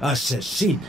Asesino.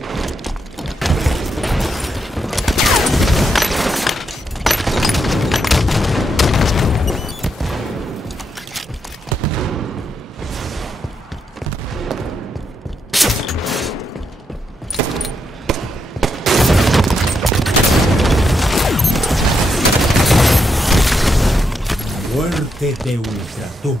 Muerte de ultratumba.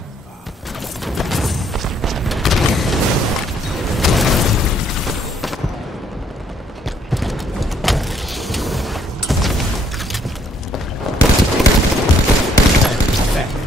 Perfecto.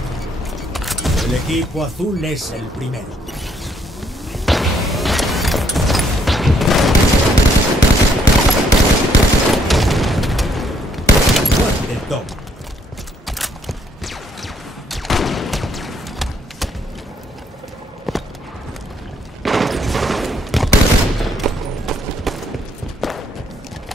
El equipo azul es el primero.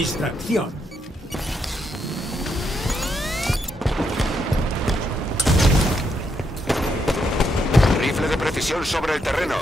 Distracción. Rifle de precisión sobre el terreno.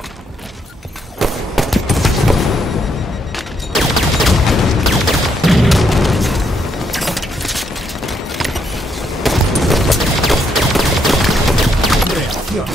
Reacción.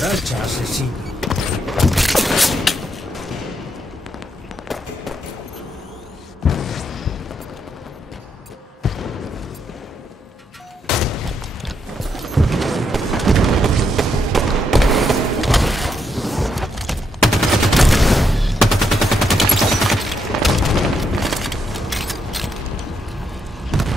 Racha asesina.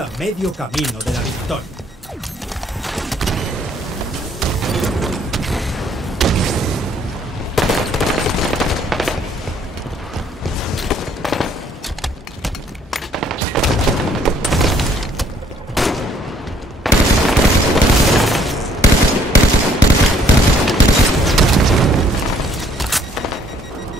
A medio camino de la victoria.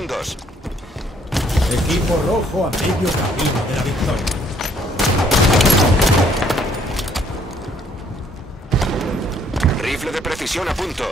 Segundos. Equipo rojo a medio camino de la victoria. Rifle de precisión a punto.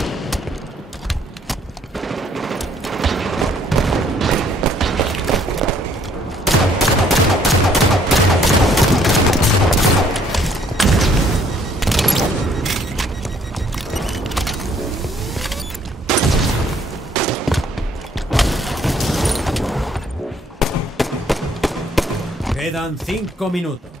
Quedan cinco minutos.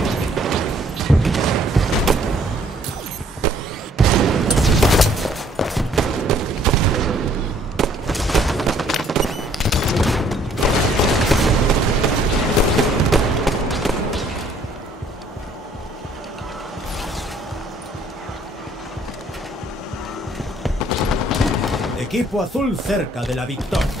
Equipo azul cerca de la victoria.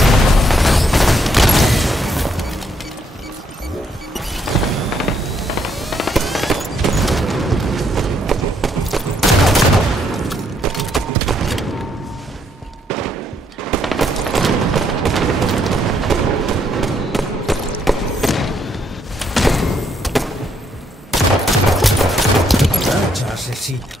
Racha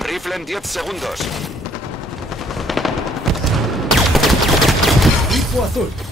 Rifle en 10 segundos. Equipo azul